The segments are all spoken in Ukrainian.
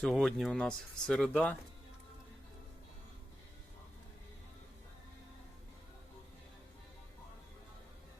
Сьогодні у нас середа.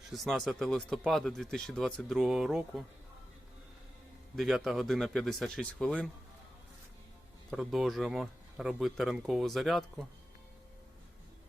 Шістнадцяте листопада 2022 року. 9 година 56 хвилин. Продовжуємо робити ранкову зарядку.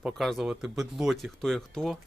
Показувати бедлоті, хто є хто.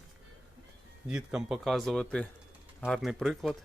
Діткам показувати гарний приклад.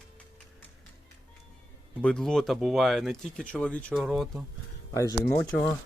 Бедлота буває не тільки чоловічого роту, а й жіночого.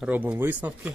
Робимо висновки.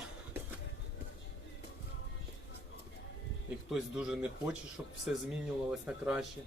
І хтось дуже не хоче, щоб все змінювалось на краще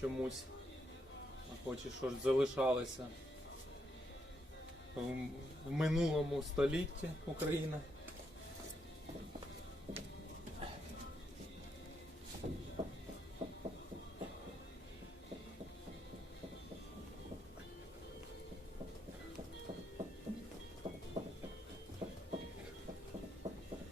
чомусь. А хоче, щоб залишалося в минулому столітті Україна.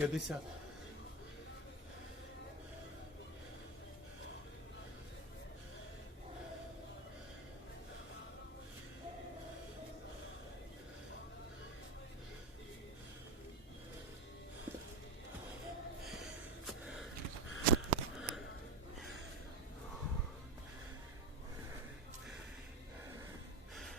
П'ятдесят.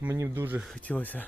Мені б дуже хотілося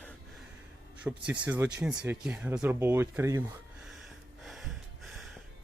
щоб ці всі злочинці, які розробовують країну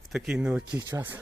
в такий нелегкий час,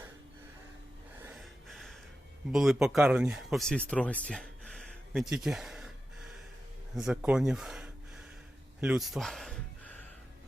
були покарані по всій строгості не тільки законів людства,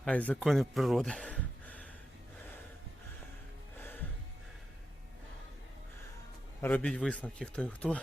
а й законів природи. Робіть висновки, хто і хто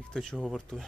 і хто чого вартує.